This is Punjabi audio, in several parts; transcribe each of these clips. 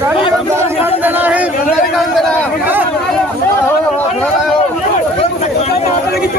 ਕਾਹਦਾ ਕੰਮ ਕਰ ਰਿਹਾ ਹੈ ਕਾਹਦਾ ਕੰਮ ਕਰ ਰਿਹਾ ਹੈ ਕਾਹਦਾ ਕੰਮ ਕਰ ਰਿਹਾ ਹੈ ਕਾਹਦਾ ਕੰਮ ਕਰ ਰਿਹਾ ਹੈ ਕਾਹਦਾ ਕੰਮ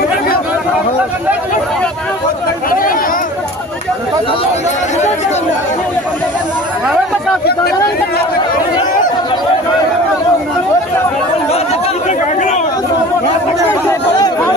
ਕਰ ਰਿਹਾ ਹੈ ਕਾਹਦਾ ਕੰਮ ਕਰ ਰਿਹਾ ਹੈ ਕਾਹਦਾ ਕੰਮ ਕਰ ਰਿਹਾ ਹੈ ਕਾਹਦਾ ਕੰਮ ਕਰ ਰਿਹਾ ਹੈ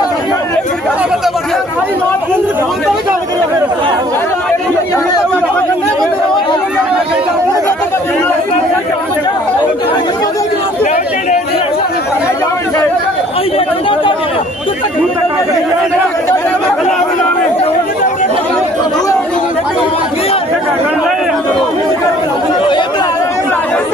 ਕਾਹਦਾ ਕੰਮ ਕਰ ਰਿਹਾ ਹੈ ਕਾ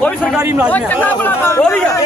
ਉਹ ਵੀ ਸਰਕਾਰੀ ਮੁਲਾਜ਼ਮ ਹੈ ਉਹ ਵੀ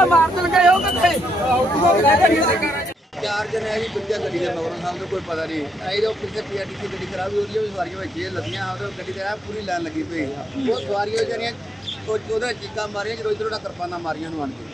ਹੈ ਮਾਰ ਦਿਲ ਗਏ ਉਹ ਕਿੱਥੇ? ਚਾਰ ਜਣੇ ਆਈ ਦੂਜਾ ਗੱਡੀ ਦੇ ਮਗਰੋਂ ਸਾਨੂੰ ਕੋਈ ਪਤਾ ਨਹੀਂ। ਆਈ ਉਹ ਪਿੱਛੇ ਪੀਆਰਟੀਸੀ ਗੱਡੀ ਖਰਾਬ ਹੋ ਰਹੀ ਹੈ ਸਵਾਰੀਆਂ ਵਿੱਚ ਇਹ ਲੱਗੀਆਂ ਉਹ ਗੱਡੀ ਤੇ ਐਂ ਪੂਰੀ ਲਾਈਨ ਲੱਗੀ ਪਈ। ਉਹ ਸਵਾਰੀਆਂ ਜਿਹੜੀਆਂ, ਉਹ ਉਹਦਾ ਚੀਕਾਂ ਮਾਰੀਆਂ, ਜਦੋਂ ਇਧਰੋਂ ਕਿਰਪਾਨਾਂ ਮਾਰੀਆਂ ਨੂੰ ਆਣ ਕੇ।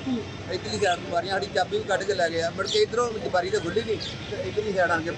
ਇਧਰਲੀ ਸਾਈਡ ਨੂੰ ਮਾਰੀਆਂ ਸਾਡੀ ਚਾਬੀ ਵੀ ਕੱਢ ਕੇ ਲੈ ਗਿਆ ਮੁੜ ਕੇ ਇਧਰੋਂ ਬਾਰੀ ਤੇ ਖੁੱਲੀ ਨਹੀਂ, ਤੇ ਇਧਰਲੀ ਸਾਈਡ ਆਣ ਕੇ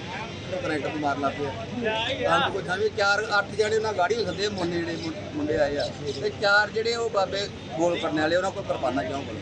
ਕਰੰਟ ਨੂੰ ਮਾਰ ਲਾ ਪਿਆ। ਆਪ ਕੋਈ ਸਮਝ ਚਾਰ, ਅੱਠ ਜਣੇ ਉਹਨਾਂ ਗਾੜੀ ਸੱਦੇ ਮੁੰਡੇ ਜਿਹੜੇ ਮੁੰਡੇ ਆਏ ਆ। ਤੇ ਚਾਰ ਜਿਹੜੇ ਉਹ ਬਾਬੇ ਗੋਲ ਕਰਨ ਵਾਲੇ, ਉਹਨਾਂ ਕੋਲ ਕਿਰਪਾਨਾਂ ਕਿਉਂ ਕੋਲ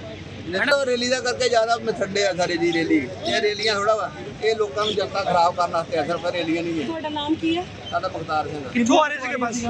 ਨਿੱਤੋ ਰੈਲੀ ਦਾ ਕਰਕੇ ਜ਼ਿਆਦਾ ਮਥੱਡੇ ਆ ਸਾਰੇ ਦੀ ਰੈਲੀ। ਇਹ ਰੈਲੀਆਂ ਥੋੜਾ ਵਾ। ਇਹ ਲੋਕਾਂ ਨੂੰ ਜਨਤਾ ਖਰਾਬ ਕਰਨ ਵਾਸਤੇ ਅਸਰ ਪਰ ਰੈਲੀਆਂ ਨਹੀਂ ਹੈ ਤੁਹਾਡਾ ਨਾਮ ਕੀ ਹੈ? ਸਾਡਾ ਮੁਖਤਾਰ ਸਿੰਘ ਕਿੱਥੋਂ ਆ ਰਹੇ ਸੀਗੇ ਬਸ?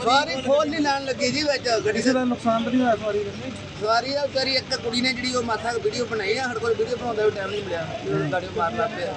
ਸਵਾਰੀ ਖੋਲ ਨਹੀਂ ਲੈਣ ਲੱਗੀ ਜੀ ਵਿੱਚ ਗੱਡੀ ਕਿਸੇ ਦਾ ਨੁਕਸਾਨ ਤਾਂ ਨਹੀਂ ਹੋਇਆ ਸਵਾਰੀ ਦਾ? ਸਵਾਰੀ ਆ ਵਿਚਾਰੀ ਇੱਕ ਕੁੜੀ ਨੇ ਜਿਹੜੀ ਉਹ ਮਾਥਾ ਵੀਡੀਓ ਬਣਾਈ ਆ ਸਾਡੇ ਕੋਲ ਵੀਡੀਓ ਬਣਾਉਂਦਾ ਵੀ ਟਾਈਮ ਨਹੀਂ ਮਿਲਿਆ ਜਦੋਂ ਗਾੜੀ ਮਾਰ ਲਾ ਪਿਆ।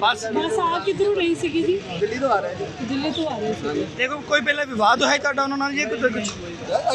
ਬਸ। ਬਸ ਆ ਕਿੱਧਰੋਂ ਰਹੀ ਸੀਗੀ ਜੀ? ਦਿੱਲੀ ਤੋਂ ਆ ਰਿਹਾ ਜੀ ਦਿੱਲੀ ਤੋਂ ਆ ਰਹੀ ਸੀ ਦੇਖੋ ਕੋਈ ਪਹਿਲਾਂ ਵਿਵਾਦ ਹੋਇਆ ਤੁਹਾਡਾ ਉਹਨਾਂ ਨਾਲ ਜੀ ਕੁਝ ਕੁਝ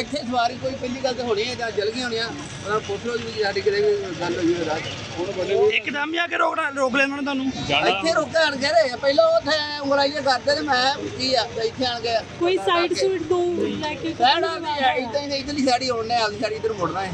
ਇੱਥੇ ਸਵਾਰੀ ਕੋਈ ਪਹਿਲੀ ਗੱਲ ਤਾਂ ਹੋਣੀ ਹੈ ਜਾਂ ਜਲ ਗਈ ਹੋਣੀ ਆ ਉਹਨਾਂ ਪੁੱਛ ਲਓ ਜੀ ਸਾਡੀ ਕਿਤੇ ਵੀ ਗੱਲ ਹੋਈ ਹੋਵੇ ਰਾਤ। ਉਹਨੂੰ ਬੋਲੇ ਇੱਕਦਮ ਹੀ ਆ ਕੇ ਰੋਕਣਾ ਰੋਕ ਲਿਆ ਉਹਨਾਂ ਨੇ ਤੁਹਾਨੂੰ? ਇੱਥੇ ਰੁਕੇ ਆਣ ਕੇ ਰਹੇ ਪਹਿਲਾਂ ਉੱਥੇ ਉਂਗਲਾਈਆਂ ਕਰਦੇ ਤੇ ਮੈਂ ਕੀ ਆ ਤੇ ਇੱਥੇ ਆਣ ਕੇ ਕੋਈ ਸਾਈਡ ਸੂਟ ਦੋ ਲੈ ਕੇ ਕਹਿਣਾ ਵੀ ਹੈ ਇਦਾਂ ਹੀ ਇਧਰਲੀ ਸਾਈਡ ਆਉਣੇ ਆਪਦੀ ਸਾਈਡ ਇਧਰ ਮੁੜਨਾ ਹੈ।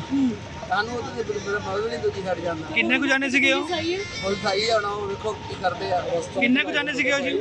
ਸਾਨੂੰ ਉਹਦੇ ਮਤਲਬ ਨਹੀਂ ਦੂਜੀ ਸਾਈਡ ਜਾਂਦਾ ਕਿੰਨੇ ਕੁ ਜਾਣੇ ਸੀਗੇ ਉਹ ਹੁਣ ਸਹੀ ਆਉਣਾ ਉਹ ਵੇਖੋ ਕੀ ਕਰਦੇ ਆ ਉਸ ਤੋਂ ਕਿੰਨੇ ਕੁ ਜਾਣੇ ਸੀਗੇ ਉਹ ਜੀ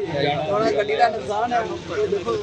ਹੁਣ ਗੱਡੀ ਦਾ ਨੁਕਸਾਨ ਹੈ ਉਹ ਦੇਖੋ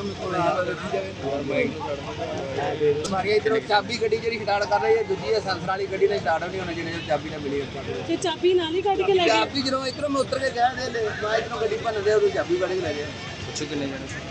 ਤੁਹਾਡੀ ਇਧਰੋਂ ਚਾਬੀ ਗੱਡੀ ਜਿਹੜੀ ਸਟਾਰਟ ਕਰ ਰਹੀ ਹੈ ਦੂਜੀ ਹੈ ਸੰਸਰ ਵਾਲੀ ਗੱਡੀ ਦਾ ਸਟਾਰਟ ਨਹੀਂ ਹੋਣਾ ਜਿਹਨੇ ਚਾਬੀ ਨਾ ਮਿਲੀ ਉੱਥੇ ਤੇ ਚਾਬੀ ਨਾਲ ਹੀ ਕੱਢ ਕੇ ਲੈ ਗਏ ਚਾਬੀ ਜਦੋਂ ਇਧਰੋਂ ਮੈਂ ਉਤਰ ਕੇ ਗਿਆ ਤੇ ਲੈ ਮੈਂ ਇਧਰੋਂ ਗੱਡੀ ਭੰਨਦੇ ਉਦੋਂ ਚਾਬੀ ਕੱਢ ਕੇ ਲੈ ਗਿਆ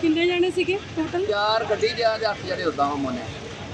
ਕਿੰਨੇ ਜਾਣੇ ਸੀਗੇ ਟੋਟਲ ਚਾਰ ਗੱਡੀ ਜਾਂ ਤੇ ਅੱਠ ਜਿਹੜੇ ਉਦਾਂ ਮੋਨੇ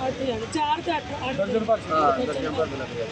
8 ਜਾਣੇ 4 ਤੇ 8 8 ਹਾਂ ਦਰਜਨ ਭਰ ਦੇ ਲੱਗ ਗਿਆ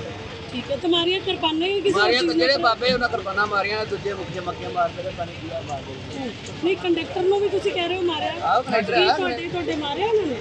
ਠੀਕ ਹੈ ਤੁਹਾਡੀਆਂ ਕਿਰਪਾਨਾਂ ਹੀ ਕਿਸੇ ਮਾਰੀਆਂ ਚੀਜ਼ ਤਾਂ ਨਾਲ- ਜਿਹੜੇ ਬਾਬੇ ਉਹਨਾਂ ਕਿਰਪਾਨਾਂ ਮਾਰੀਆਂ ਦੂਜੇ ਮੁੱਖੇ ਮੱਕੀਆਂ ਮਾਰਦੇ ਪਾਣੀ ਪੀਆ ਮਾਰਦੇ ਨਹੀਂ ਕੰਡਕਟਰ ਨੂੰ ਵੀ ਤੁਸੀਂ ਕਹਿ ਰਹੇ ਹੋ ਮਾਰਿਆ? ਆਹ ਕੰਡਕਟਰ ਤੁਹਾਡੇ ਤੁਹਾਡੇ ਮਾਰਿਆ ਉਹਨਾਂ ਨੇ?